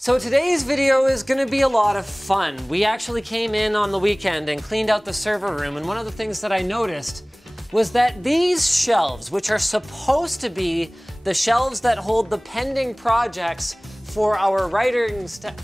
So today's video is gonna be a lot of fun. We actually came in on the weekend and cleaned out the server room, and one of the things that I noticed was that these shelves, which are supposed to be the shelves that hold the pending projects for our writing staff.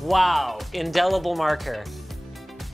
Wow, indelible marker.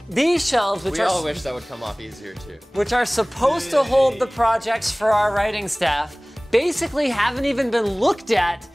These shelves, which We are all wish that would come off easier too. which are supposed to hold the projects for our writing staff, basically haven't even been looked at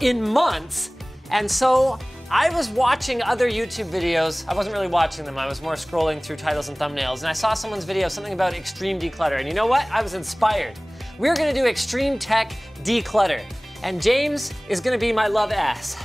in months. And so I was watching other YouTube videos. I wasn't really watching them, I was more scrolling through titles and thumbnails. And I saw someone's video, something about extreme declutter. And you know what? I was inspired. We're gonna do extreme tech declutter. And James is gonna be my love ass.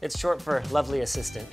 It's short for lovely assistant.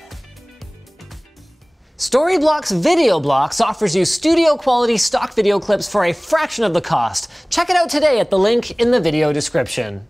Storyblocks Video Blocks offers you studio quality stock video clips for a fraction of the cost. Check it out today at the link in the video description.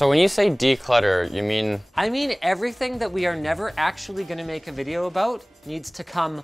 So when you say declutter, you mean I mean, everything that we are never actually gonna make a video about needs to come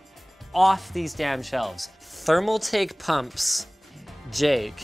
off these damn shelves. Thermaltake pumps, Jake.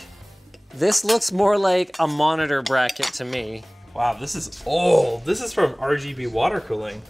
This looks more like a monitor bracket to me. Wow, this is old. This is from RGB water cooling.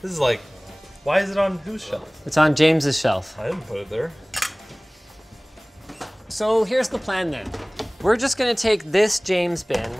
This is like, why is it on whose shelf? It's on James's shelf. I didn't put it there. So here's the plan then. We're just gonna take this James bin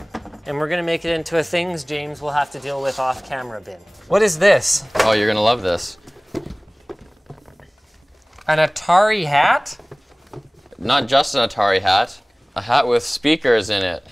and we're gonna make it into a things James will have to deal with off camera bin. What is this? oh you're gonna love this. An Atari hat? Not just an Atari hat, a hat with speakers in it.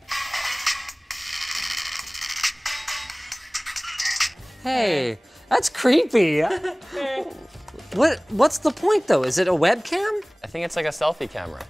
Hey, that's creepy. what what's the point though? Is it a webcam? I think it's like a selfie camera.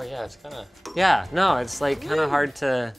yeah, it's kind of. Yeah, no, it's like kind of hard to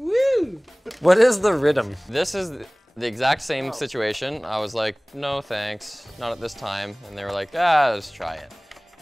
Woo! What is the rhythm? This is the exact same situation. I was like, no thanks, not at this time. And they were like, ah, let's try it.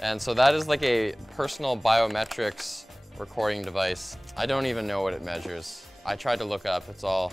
And so that is like a personal biometrics recording device. I don't even know what it measures. I tried to look it up. It's all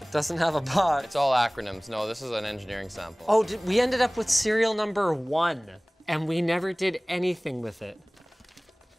It doesn't have a bot. it's all acronyms. No, this is an engineering sample. Oh, did, we ended up with serial number one, and we never did anything with it.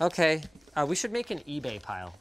Okay, uh, we should make an eBay pile.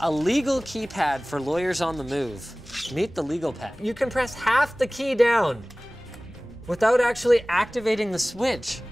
A legal keypad for lawyers on the move. Meet the legal pad. You can press half the key down without actually activating the switch.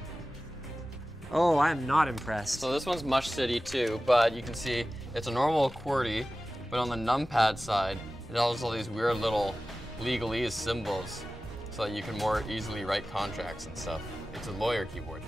Oh, I'm not impressed. So this one's Mush City too, but you can see it's a normal QWERTY, but on the numpad side, it has all these weird little legalese symbols so that you can more easily write contracts and stuff. It's a lawyer keyboard.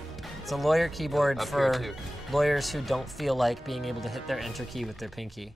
It's a lawyer keyboard Up for lawyers who don't feel like being able to hit their enter key with their pinky.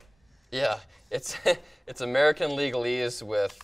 Yeah, it's it's American legalese with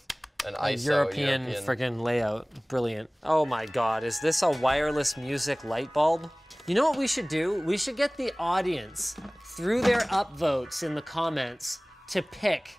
an ISO European, friggin' layout. Brilliant. Oh my god, is this a wireless music light bulb? You know what we should do? We should get the audience through their upvotes in the comments to pick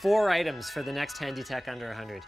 four items for the next Handy Tech Under 100.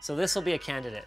So this will be a candidate.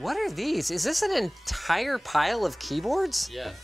What are these? Is this an entire pile of keyboards? Yes.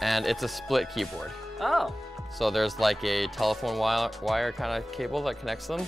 And it's a split keyboard. Oh, So there's like a telephone wire, wire kind of cable that connects them.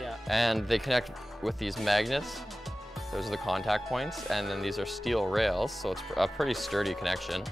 yeah. and they connect with these magnets. Those are the contact points, and then these are steel rails, so it's a pretty sturdy connection.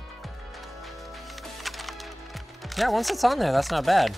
Yeah, once it's on there, that's not bad.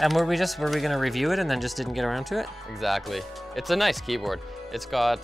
And were we just, were we gonna review it and then just didn't get around to it? Exactly. It's a nice keyboard. It's got,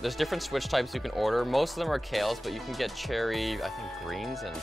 there's different switch types you can order. Most of them are Kailhs, but you can get cherry, I think greens and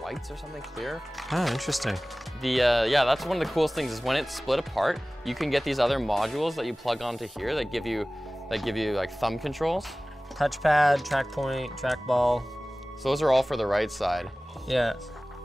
whites or something clear. Oh, interesting. The, uh, yeah, that's one of the coolest things is when it's split apart, you can get these other modules that you plug onto here that give you, that give you like thumb controls. Touchpad, track point, trackball. So those are all for the right side. Yeah.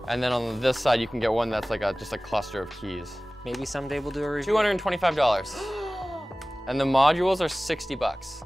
And then on this side, you can get one that's like a, just a cluster of keys. Maybe someday we'll do a review. $225. and the modules are 60 bucks.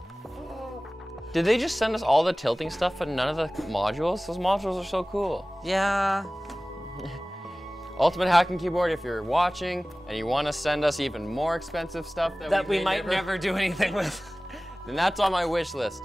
Did they just send us all the tilting stuff but none of the modules? Those modules are so cool. Yeah. Ultimate Hacking Keyboard, if you're watching and you want to send us even more expensive stuff that, That we may might never do anything with. then that's on my wish list.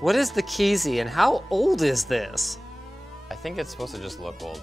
What is the Keysy and how old is this? I think it's supposed to just look old.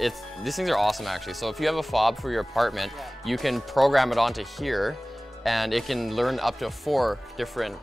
It's these things are awesome actually. So if you have a fob for your apartment, you can program it onto here, and it can learn up to four different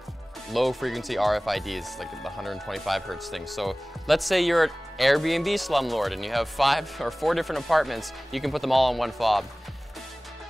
low frequency RFIDs, like the 125 hertz thing. So let's say you're an Airbnb slumlord and you have five or four different apartments, you can put them all on one fob.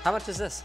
How much is this?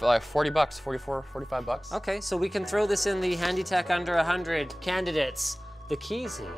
Like 40 bucks, 44, 45 bucks. Okay, so we can throw this in the Handytech under 100 candidates. The Keysy.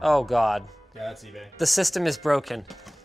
Oh God, Yeah, that's eBay. the system is broken.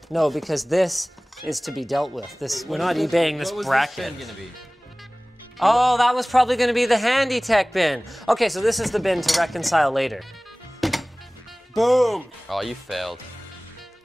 No, because this is to be dealt with. This we're not eBaying this bracket. gonna be? Oh, that was probably going to be the handy tech bin. Okay, so this is the bin to reconcile later. Boom. Oh, you failed.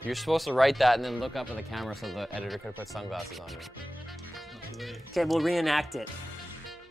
You're supposed to write that and then look up at the camera so the editor could put sunglasses on you. Okay, we'll reenact it.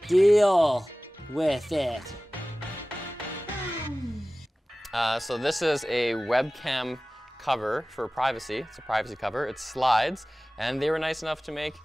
Deal with it. Uh, so this is a webcam cover for privacy. It's a privacy cover. It slides, and they were nice enough to make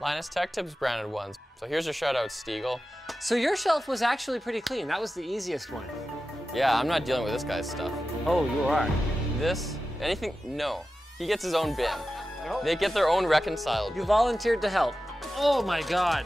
Linus Tech Tips branded ones. So here's your shout out, Stiegel. So your shelf was actually pretty clean. That was the easiest one. Yeah, I'm not dealing with this guy's stuff. Oh, you are. This, anything, no. He gets his own bin. They get their own reconciled. You volunteered to help. Oh my God.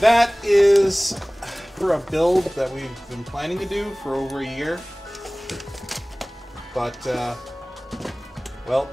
That is for a build that we've been planning to do for over a year. But, uh, well,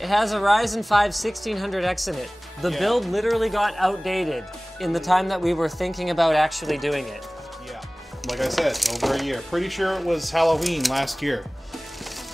It has a Ryzen 5 1600X in it. The Yeah. build literally got outdated in the time that we were thinking about actually doing it. yeah, like I said, over a year. Pretty sure it was Halloween last year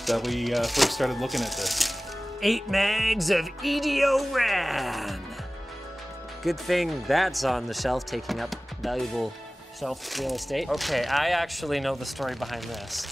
that we uh, first started looking at this. Eight mags of EDO RAM. Good thing that's on the shelf, taking up valuable shelf real estate. Okay, I actually know the story behind this.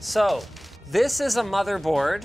So, this is a motherboard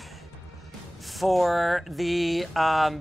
for the um,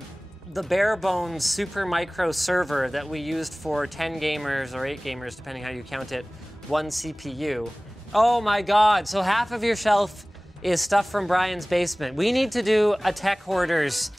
the bare bones Supermicro server that we used for 10 gamers or 8 gamers, depending how you count it, one CPU. Oh my god, so half of your shelf is stuff from Brian's basement. We need to do a Tech Hoarders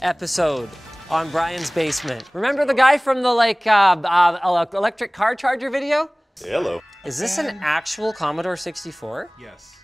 episode on Brian's basement. Remember the guy from the like uh, uh, electric car charger video? Hello. Is this an actual Commodore 64? Yes.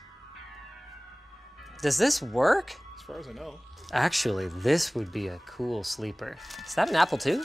Does this work? As far as I know. Actually, this would be a cool sleeper. Is that an Apple II?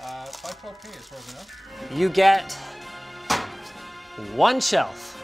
Uh, 512K as far as I know. You get one shelf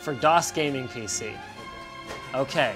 for DOS gaming PC. Okay.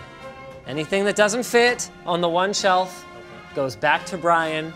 Anything that doesn't fit on the one shelf goes back to Brian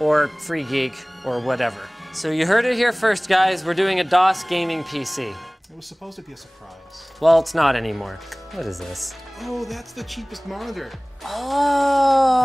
or Free Geek or whatever. So you heard it here first, guys. We're doing a DOS gaming PC. It was supposed to be a surprise. Well, it's not anymore. What is this? Oh, that's the cheapest monitor. Oh!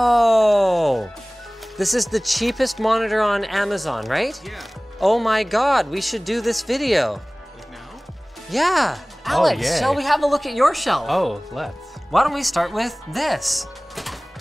This is the cheapest monitor on Amazon, right? Yeah. Oh my god, we should do this video. Like now? Yeah. Oh, Alex, yay. shall we have a look at your shelf? Oh, let's. Why don't we start with this?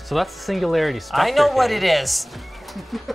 So that's the Singularity Spectre. I know what case. it is.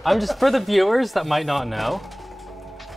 I'm just for the viewers that might not know.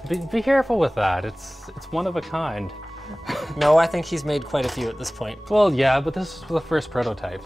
Be, be careful with that. It's it's one of a kind. No, I think he's made quite a few at this point. Well, yeah, but this is the first prototype.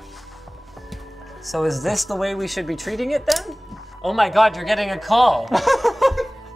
So is this the way we should be treating it then? Oh my god, you're getting a call.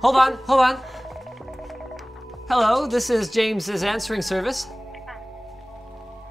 hold on, hold on. Hello, this is James's answering service.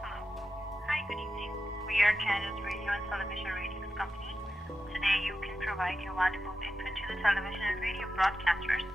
Hi, good evening. We are Canada's radio and television ratings company. Today you can provide your valuable input to the television and radio broadcasters by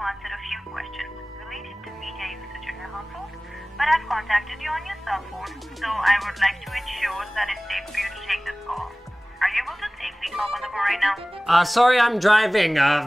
a few questions related to media usage in your household. But I've contacted you on your cell phone, so I would like to ensure that it's safe for you to take this call. Are you able to safely talk on the phone right now? Uh, sorry, I'm driving. Uh,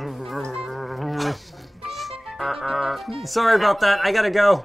sorry about that. I gotta go.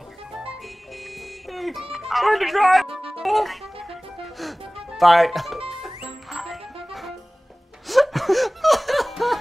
Hard to drive. Bye.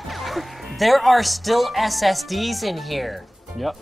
there are still SSDs in here. Yep.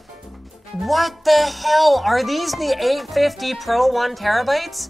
What the hell? Are these the 850 Pro 1 terabytes?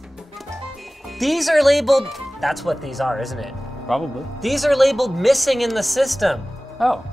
These are labeled. That's what these are, isn't it? Probably. These are labeled missing in the system. Oh.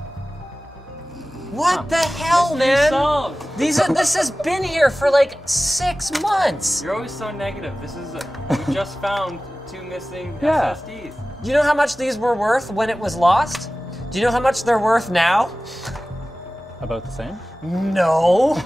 What the hell, man? These are. This has been here for like six months. You're always so negative. This is we just found two missing Yeah. SSDs. Do you know how much these were worth when it was lost? Do you know how much they're worth now? About the same? No.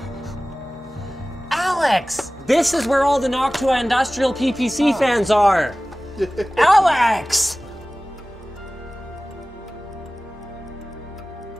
Alex, this is where all the Noctua Industrial PPC fans are. Alex!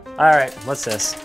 All right, what's this?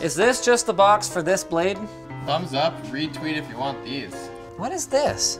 Is this just the box for this blade? Thumbs up, retweet if you want these. What is this?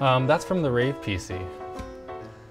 Um, that's from the Rave PC,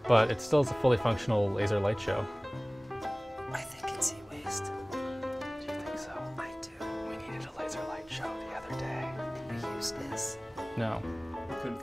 but it still is a fully functional laser light show.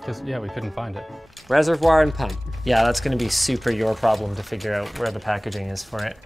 Because, yeah, we couldn't find it. Reservoir and pump. Yeah, that's gonna be super your problem to figure out where the packaging is for it.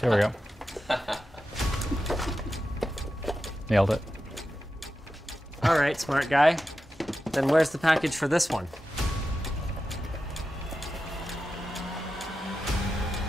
Here we go. Nailed it. All right, smart guy. Then where's the package for this one?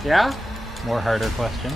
Yeah? More harder question.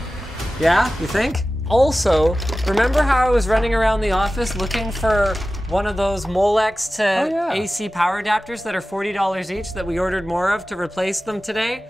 Yeah, you think? Also, remember how I was running around the office looking for one of those Molex to Oh, yeah. AC power adapters that are $40 each that we ordered more of to replace them today?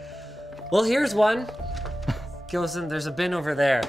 Well, here's one. Goes in, there's a bin over there.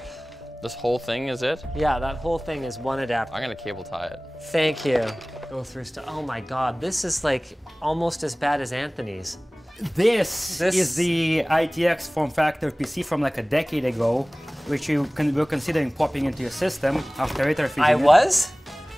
This whole thing is it? Yeah, that whole thing is one adapter. I'm gonna cable tie it. Thank you. Go through stuff. Oh my god, this is like almost as bad as Anthony's. This, This- is the ITX form factor PC from like a decade ago, which you con- were considering popping into your system after retrofitting I it. was?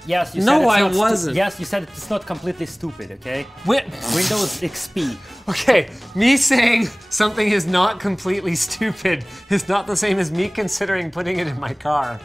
Yes, you No, said it's I wasn't. yes, you said it's not completely stupid, okay? Windows XP. Okay, me saying something is not completely stupid is not the same as me considering putting it in my car.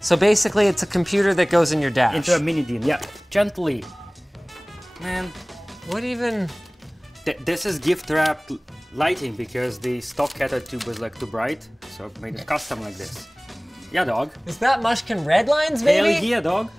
So basically, it's a computer that goes in your dash. Into a mini DIN, yeah. Gently. Man, what even? th- this is gift wrapped lighting because the stock cathode tube was like too bright, so I made it custom like this. Yeah, dog. Is that Mushkin red lines, Hell maybe? yeah, dog.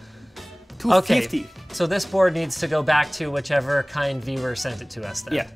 Okay, so this board needs to go back to whichever kind viewer sent it to us then. Yeah.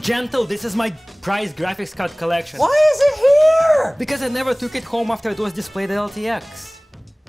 Gentle, this is my prize graphics card collection. Why is it here? Because I never took it home after it was displayed at LTX.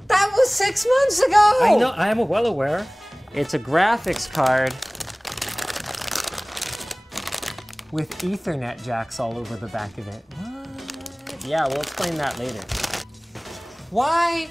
That was six months ago! I know, I am well aware. It's a graphics card with Ethernet jacks all over the back of it. What? Yeah, we'll explain that later. Why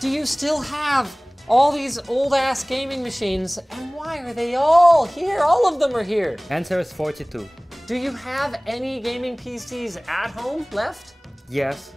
do you still have all these old ass gaming machines and why are they all here? All of them are here. Answer is 42. Do you have any gaming PCs at home left? Yes.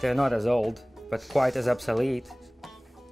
They're not as old, but quite as obsolete.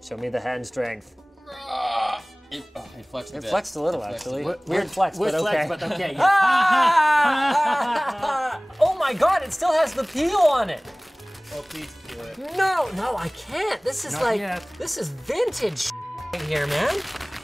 Show me the hand strength. It, oh, it flexed a It bit. flexed a little flexed actually. bit. Weird flex, but okay. but okay. Ah! oh my god, it still has the peel on it. Oh, please do it. No, no, I can't. This is Not like yet. this is vintage right here, man.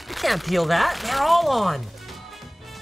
You can't peel that. They're all on.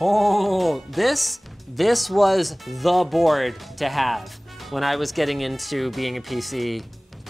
Oh, this this was the board to have when I was getting into being a PC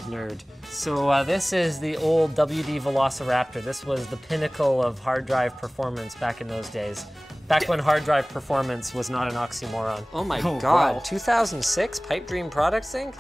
nerd. So uh, this is the old WD Velociraptor. This was the pinnacle of hard drive performance back in those days. Back when hard drive performance was not an oxymoron. Oh my Oh, god, wow. 2006 Pipe Dream Products Inc.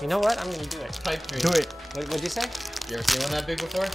You know what? I'm gonna do it. Pipe dream. Do it. What, what'd you say? You ever seen one that big before?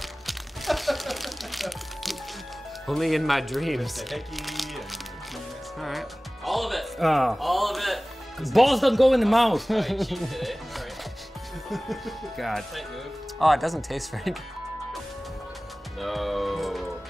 Only in my dreams. All right. All of it. Ah. All of it. balls don't go in the mouth. I cheat today. Alright. God. Oh, it doesn't taste very good. No.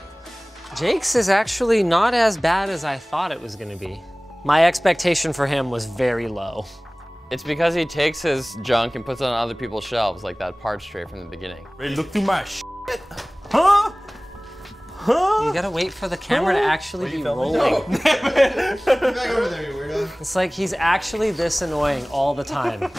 Jake's is actually not as bad as I thought it was gonna be. My expectation for him was very low. It's because he takes his junk and puts it on other people's shelves, like that parts tray from the beginning. Ready look through my shit? Huh? Huh? You gotta wait for the camera to actually be rolling. Back over there. It's like he's actually this annoying all the time.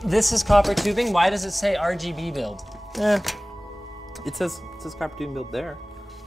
this is copper tubing. Why does it say RGB build? Eh. It says it says copper tube build there.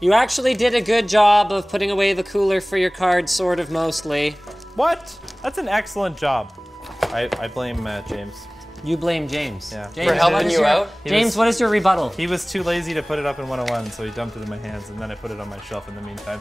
You actually did a good job of putting away the cooler for your card, sort of mostly. What? That's an excellent job. I, I blame uh, James. You blame James. Yeah. James, For helping what is you your- out? James, was- what is your rebuttal? He was too lazy to put it up in 101, so he dumped it in my hands, and then I put it on my shelf in the meantime.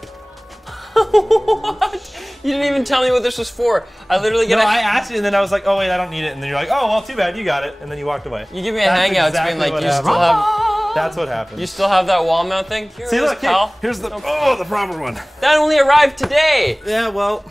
what? You didn't even tell me what this was for. I literally get No, a. I asked you, and then I was like, oh wait, I don't need it, and then you're like, oh well, too bad, you got it, and then you walked away. you give me a That's hangout, exactly being like, what you still have, That's what happened. you still have that wall mount thing. Here See, it is, look, here- pal. here's the oh, the proper one. That only arrived today. Yeah, well,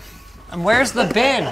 And where's the bin?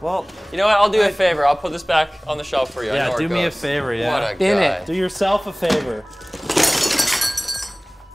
Well, You know what? I'll do a favor. I'll put this back on the shelf for you. Yeah, do it me a favor, yeah. What a Bin guy. it. Do yourself a favor.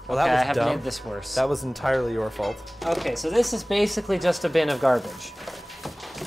Well, that Okay, I was have dumb. made this worse. That was entirely your fault. Okay, so this is basically just a bin of garbage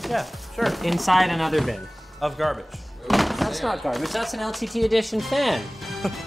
Yeah, sure. inside another bin. Of garbage. That's not garbage. That's an LTT edition fan. Okay.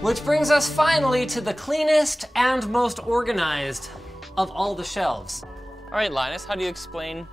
Which brings us finally to the cleanest and most organized of all the shelves. All right, Linus, how do you explain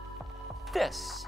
this?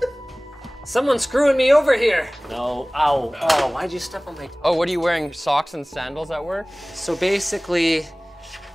Someone's screwing me over here. No. Ow. Oh, why'd you step on my Oh, what are you wearing? Socks and sandals at work? So basically,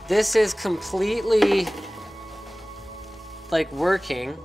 this is completely like working.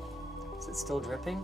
Is it still dripping?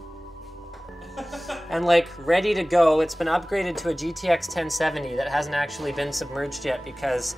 and like ready to go. It's been upgraded to a GTX 1070 that hasn't actually been submerged yet because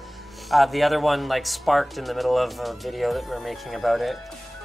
uh, the other one like sparked in the middle of a video that we are making about it.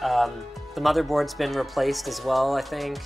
Um, the motherboard's been replaced as well, I think.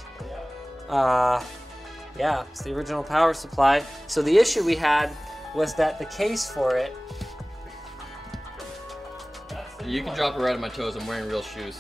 Uh, yeah, it's the original power supply. So the issue we had was that the case for it You can drop it right on my toes. I'm wearing real shoes.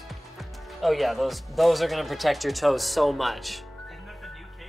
Oh yeah, those those are gonna protect your toes so much.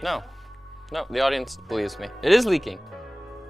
No. No, the audience believes me. It is leaking.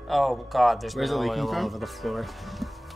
Oh god, there's Where's it mineral leaking oil from? all over the floor.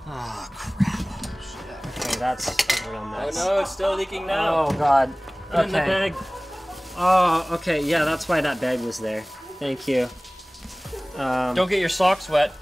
Oh crap. Okay, that's a real Oh no, it's still leaking now. Oh god. Put it in the bag. Oh, okay, yeah, that's why that bag was there. Thank you. Um, Don't get your socks wet.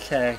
okay.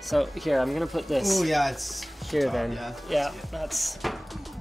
So here, I'm gonna put this Oh yeah, it's here oh, then. yeah. Yeah, that's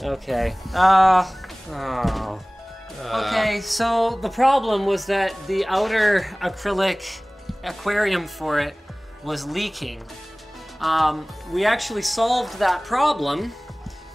okay. Uh oh. Okay, so the problem was that the outer acrylic aquarium for it was leaking. Um, we actually solved that problem.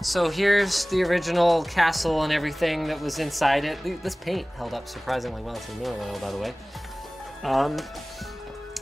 So here's the original castle and everything that was inside it. This paint held up surprisingly well to mineral oil, by the way. Um,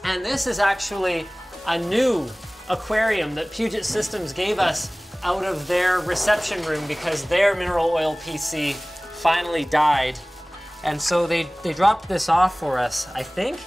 and this is actually a new aquarium that Puget Systems gave us out of their reception room because their mineral oil PC finally died. And so they, they dropped this off for us, I think.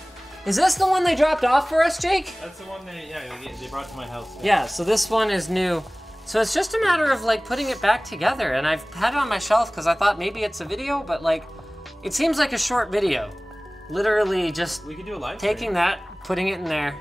Is this the one they dropped off for us, Jake? That's the one they yeah they- they brought to my house. Yeah, so this one is new. So it's just a matter of like putting it back together. And I've had it on my shelf because I thought maybe it's a video, but like it seems like a short video. Literally just We could do a live taking stream. that, putting it in there.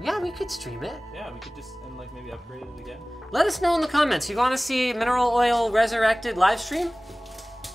Yeah, we could stream it. Yeah, we could just and like maybe upgrade it again. Let us know in the comments. You want to see Mineral Oil Resurrected live stream?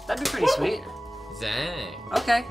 That'd be pretty sweet. Dang. Okay.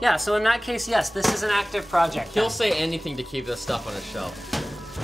Yeah, so in that case, yes, this is an active project. He'll say anything to keep this stuff on his shelf.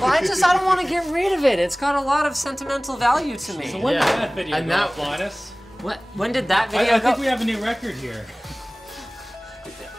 Well, I just I don't want to get rid of it. It's got a lot of sentimental value to me. So When Yeah, did that video and go that- up, Linus? What? When did that I, video I think go? we have a new record here.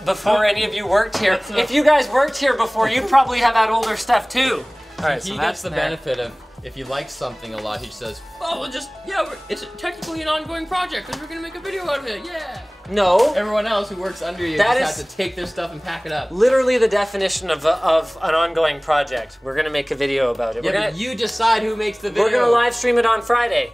Before oh. any of you worked here. If you guys worked here before, you probably have had older stuff too. All right, He so gets that's the there. benefit of if you like something a lot, he says, "Oh, well, just yeah, it's technically an ongoing project because we're gonna make a video out of it." Yeah. No, Everyone else who works under you That just has to take their stuff and pack it up. literally the definition of, a, of an ongoing project. We're gonna make a video about it. Yeah, gonna you decide who makes the video. we're gonna live stream it on Friday.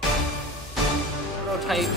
Prototype.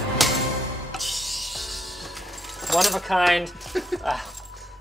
One of a kind. Ah.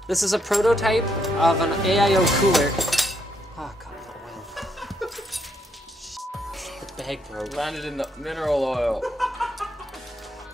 this is a prototype of an AIO cooler. The bag broke. landed in the mineral oil.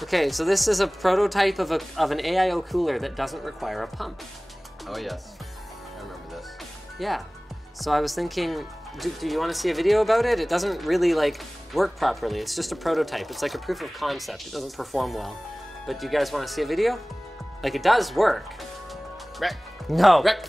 Okay, so this is a prototype of, a, of an AIO cooler that doesn't require a pump. Oh yes, I remember this. Yeah. So I was thinking, do, do you want to see a video about it? It doesn't really like work properly. It's just a prototype. It's like a proof of concept. It doesn't perform well. But do you guys want to see a video? Like it does work. Wreck. No. Wreck.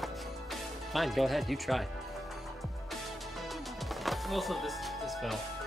Fine, go ahead. You try. Also, this this fell.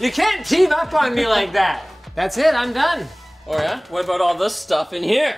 You can't team up on me like that. That's it. I'm done. Oh yeah? What about all this stuff in here?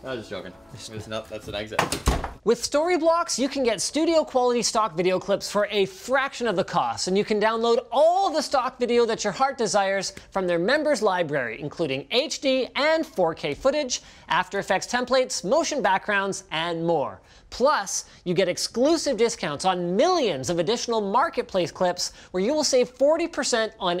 I was just joking. It's not, that's an exit. With Storyblocks, you can get studio quality stock video clips for a fraction of the cost, and you can download all the stock video that your heart desires from their members library, including HD and 4K footage, After Effects templates, motion backgrounds, and more. Plus, you get exclusive discounts on millions of additional marketplace clips where you will save 40% on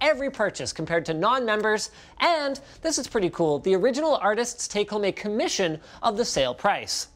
every purchase compared to non-members, and this is pretty cool, the original artists take home a commission of the sale price.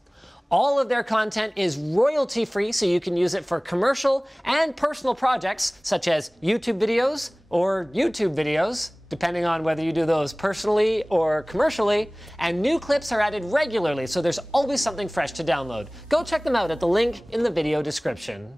All of their content is royalty free, so you can use it for commercial and personal projects such as YouTube videos or YouTube videos, depending on whether you do those personally or commercially. And new clips are added regularly, so there's always something fresh to download. Go check them out at the link in the video description.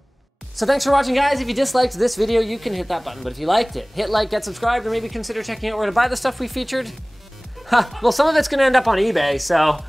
So thanks for watching, guys. If you disliked this video, you can hit that button. But if you liked it, hit like, get subscribed, or maybe consider checking out where to buy the stuff we featured. well, some of it's gonna end up on eBay, so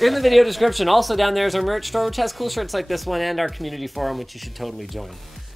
in the video description. Also down there is our merch store, which has cool shirts like this one, and our community forum, which you should totally join.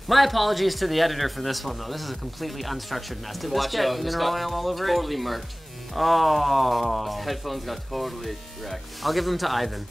My apologies to the editor for this one, though. This is a completely unstructured mess. Did Watch this get out, mineral oil all over it? Totally murked. Oh. Headphones got totally wrecked. I'll give them to Ivan.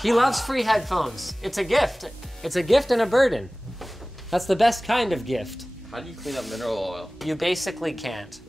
He loves free headphones. It's a gift. It's a gift and a burden. That's the best kind of gift. How do you clean up mineral oil? You basically can't.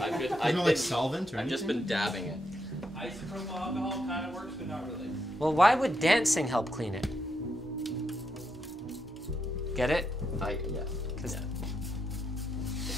I've just, I've been, like solvent or I've just been dabbing it. Isopropyl alcohol kind of works, but not really. Well, why would dancing help clean it? Get it? I yeah. 'Cause- yeah.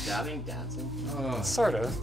Dabbing, dancing. Uh. Oh, Sort of.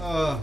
oh. Uh.